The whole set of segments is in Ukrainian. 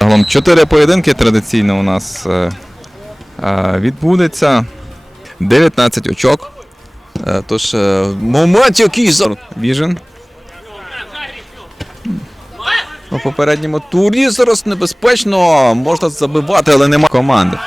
Загалом чотири поєдинки традиційно у нас е, е, відбудеться. 19 очок. Е, тож е, момент який за Віжен. У попередньому турі зараз небезпечно, можна забивати, але нема команди.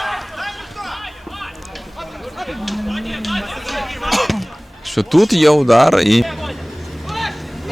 Що тут є удар і.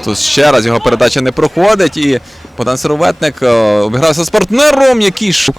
Тут ще раз його передача не проходить і Богдан Сироветник е, обігрався з партнером, який шук.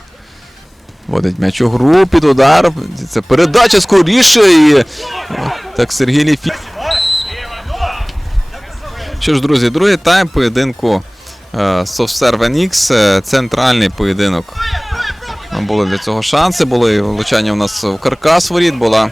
Водить м'яч у гру під удар. Це передача скоріше і е, так Сергій Ліфі. Що ж, друзі, другий тайм поєдинку е, е, центральний поєдинок. Були для цього шанси, були влучання у нас в каркас воріт, була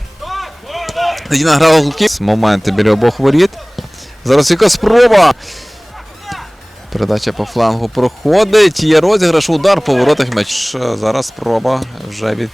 Надійна гра у. Моменти біля обох воріт. Зараз яка спроба. Передача по флангу проходить. Є розіграш, удар по воротах м'яч. Е, Зараз спроба вже від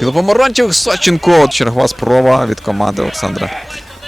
білопомаранчевих Саченко. Чергова спроба від команди Олександра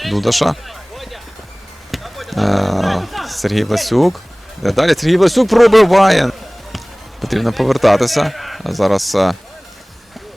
Дудаша. Е, Сергій Власюк. Далі Сергій Власюк пробиває. Потрібно повертатися. А зараз е,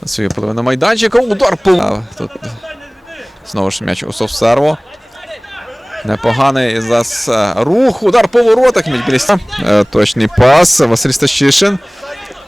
свою половину майданчика. Удар по. Е, Тут знову ж м'яч у софсерво. Непоганий зараз е, рух, удар по воротах. Стіни. Е, Точний пас. Василь Стащишин.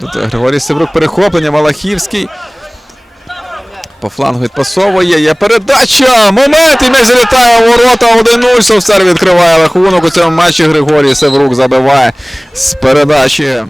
Тут Григорій Севрук перехоплення. Малахівський. По флангу відпасовує. Є передача. Момент. І м'яч залітає у ворота. 1-0. Совсер відкриває рахунок у цьому матчі. Григорій Севрук забиває з передачі.